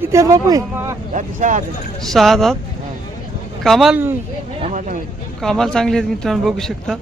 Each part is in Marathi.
किती आहेत बापू हे? सहा हजार. सहा दात हा. कामाल चांगली आहेत मित्रांनो बघू शकता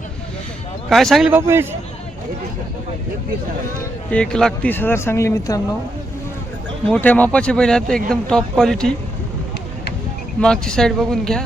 काय सांगली बापू याची एक लाख तीस हजार सांगली मित्रांनो मोठ्या मापाचे बैल आहेत एकदम टॉप क्वालिटी मागची साईड बघून घ्या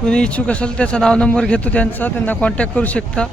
कुणी इच्छुक असेल त्याचा नाव नंबर घेतो त्यांचा त्यांना कॉन्टॅक्ट करू शकता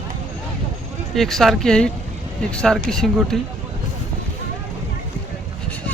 एक सारखी हाईट एक सारखी शिंगोटी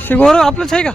शिंगोर आपलंच आहे का?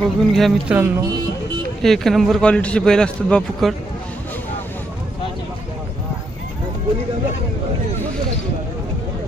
बघून घ्या मित्रांनो. एक नंबर क्वालिटीचे बैल असतात बापूकड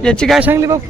याची काय सांगली बापू?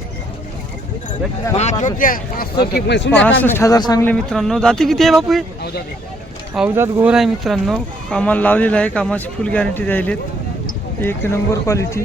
पासष्ट हजार सांगले मित्रांनो. जाती किती आहे बापू अवधात गोर आहे मित्रांनो. कामाला लावलेलं आहे. कामाची फुल गॅरंटी द्यायलेत. एक नंबर क्वालिटी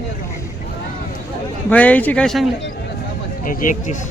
भया याची काय सांगली? एकतीस.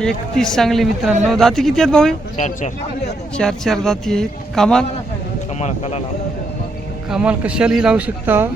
एक तीस सांगली मित्रांनो. दाती किती आहेत भाऊ? चार चार. चार चार दाती आहेत. कामाल? कमाल कला लाव. कामाला कशालाही लावू शकता.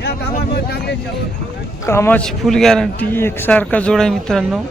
कामाची फुल गॅरंटी एकसारखा जोड आहे मित्रांनो.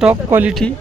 टॉप क्वालिटी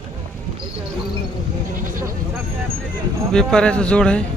व्यापाऱ्याचा जोड आहे.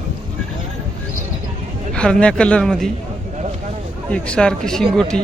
हरण्या कलरमध्ये एकसारखी शिंगोटी.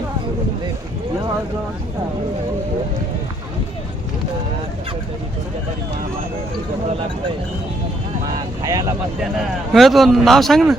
तो नाव सांग ना.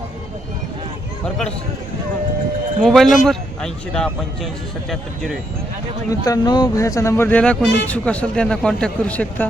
Mobile number. ऐंशी दहा पंच्याऐंशी सत्याहत्तर झिरो एक मित्रांनो भयाचा नंबर दिला कोणी इच्छुक असेल त्यांना कॉन्टॅक्ट करू शकता.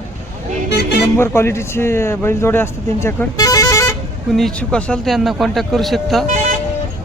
एक नंबर क्वालिटीचे बैलजोडे असतात त्यांच्याकडं. कुणी इच्छुक असाल त्यांना कॉन्टॅक्ट करू शकता.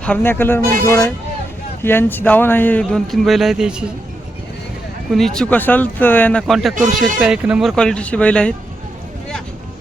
हरण्या कलरमध्ये जोड आहे. यांची दावण आहे. दोन तीन बैल आहेत याची. कुणी इच्छुक असाल तर यांना कॉन्टॅक्ट करू शकता. एक नंबर क्वालिटीचे बैल आहेत.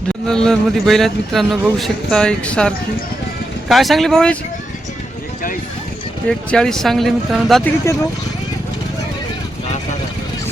दोन कलरमध्ये बैल आहेत मित्रांनो. बघू शकता एक सारखी. काय सांगले भाऊ याची? एक चाळीस सांगले मित्रांनो. दाती किती आहेत भाऊ?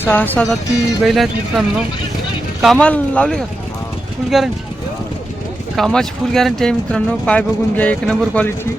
सहा सहा जाती बैल आहेत मित्रांनो. कामाला लावले का? फुल गॅरंटी कामाची फुल गॅरंटी आहे मित्रांनो. पाय बघून घ्या एक नंबर क्वालिटी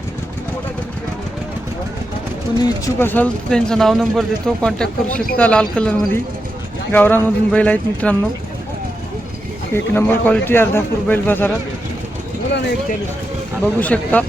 कुणी इच्छुक असाल तर त्यांचा नाव नंबर देतो. कॉन्टॅक्ट करू शकता लाल कलरमध्ये गावरांमधून बैल आहेत मित्रांनो. एक नंबर क्वालिटी अर्धापूर बैल बाजारात. बघू शकता.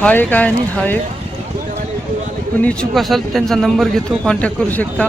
हा एक आहे आणि हा एक. कुणी इच्छुक असाल त्यांचा नंबर घेतो. कॉन्टॅक्ट करू शकता.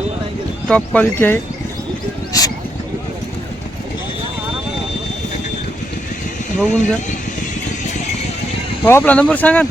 टॉप क्वालिटी आहे. बघून घ्या. हो आपला नंबर सांगा.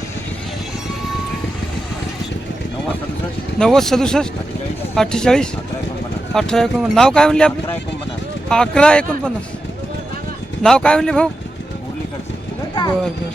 नव्वद सदुसष्ट अठ्ठेचाळीस अठरा एकोणपन्नास. नाव काय म्हणले आपलं? अकरा एकोणपन्नास. नाव काय म्हणले भाऊ? बर बर.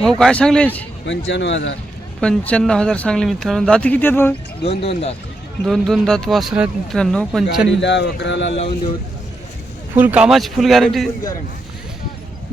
भाऊ काय सांगले याची? पंच्याण्णव हजार. पंच्याण्णव हजार सांगले मित्रांनो. दाती किती आहेत भाऊ? दोन दोन दात. दोन दोन दात वासर आहेत मित्रांनो. पंच्याण्णव वकराला लावून देऊ. फुल कामाची फुल गॅरंटी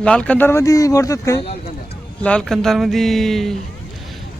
लाल कंदारमध्ये मोडतात काय? लाल कंदारमध्ये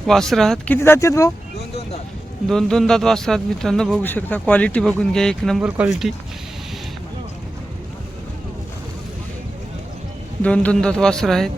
वासर आहात किती दात आहेत भाऊ? दोन दोन दात. वासर आहेत मित्रांनो बघू शकता. क्वालिटी बघून घ्या. एक नंबर क्वालिटी दोन दोन दात वासर आहेत.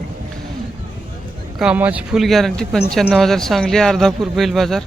कामाची फुल गॅरंटी पंच्याण्णव हजार सांगली अर्धापूर बैल बाजार.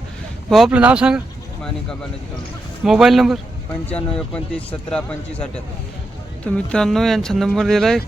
भाऊ आपलं नाव सांगा. मानिका बालाजी कमी मोबाईल नंबर? पंच्याण्णव एकोणतीस सतरा पंचवीस अठ्याहत्तर. तर मित्रांनो यांचा नंबर दिला आहे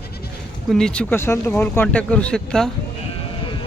कुणी इच्छुक असाल तर भाऊ कॉन्टॅक्ट करू शकता.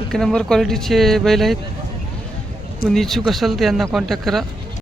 एक नंबर क्वालिटीचे बैल आहेत. कुणी इच्छुक असाल तर यांना कॉन्टॅक्ट करा.